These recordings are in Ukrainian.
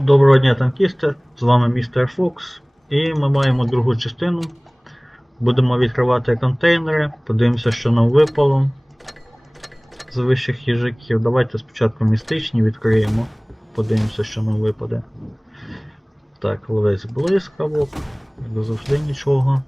Доброго дня, танкісти! З вами містер Фокс. І ми маємо другу частину. Будемо відкривати контейнери, подивимося, що нам випало з вищих їжаків. Давайте спочатку містичні відкриємо. Подивимося, що нам випаде. Так, весь блискавок. Як завжди нічого.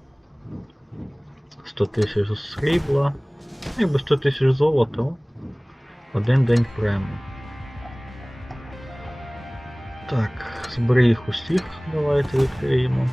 100 тисяч срібла. Якби 100 тисяч золота. Один день премії. Так, збери їх усіх, давайте відкриємо.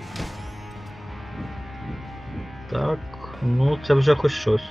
Так, ну це вже хоч щось.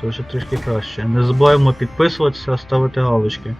Це вже трішки краще. Не забуваємо підписуватися, ставити галочки.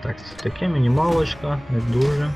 Так, це таке мінімалочка, не дуже.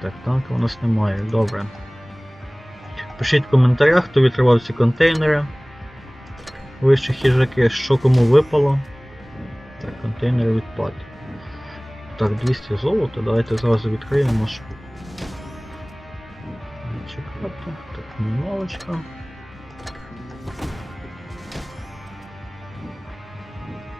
Так, танка у нас немає, добре. Пишіть в коментарях, хто відкривав ці контейнери. Вищі хижаки, що кому випало. Так, контейнери відпад. Так, 200 золота, давайте зразу відкриємо. не Чекати. Так, мінімалочка.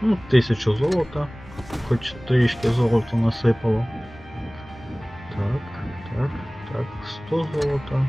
Ну, 1000 золота. Хоч трішки золота насипало. Так, так, так, 100 золота.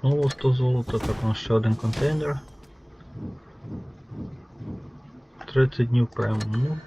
Знову 100 золота, так, у нас ще один контейнер. 30 днів прему. Ну,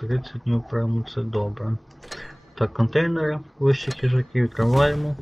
30 днів прему це добре. Так, контейнери вищих їжаків відкриваємо.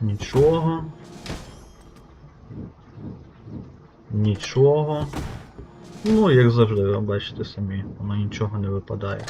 Нічого. Нічого. Ну, як завжди, ви бачите самі, воно нічого не випадає.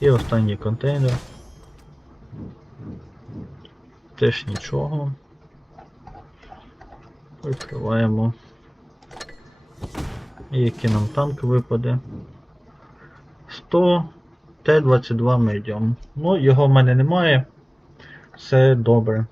І останній контейнер. Теж нічого. Відкриваємо. Який нам танк випаде. 100 Т-22 медіум. Ну, його в мене немає. Це добре.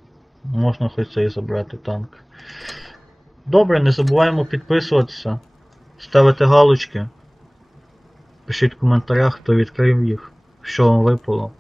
Можна хоч цей забрати танк. Добре, не забуваємо підписуватися, ставити галочки. Пишіть в коментарях, хто відкрив їх, що вам випало.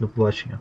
До побачення.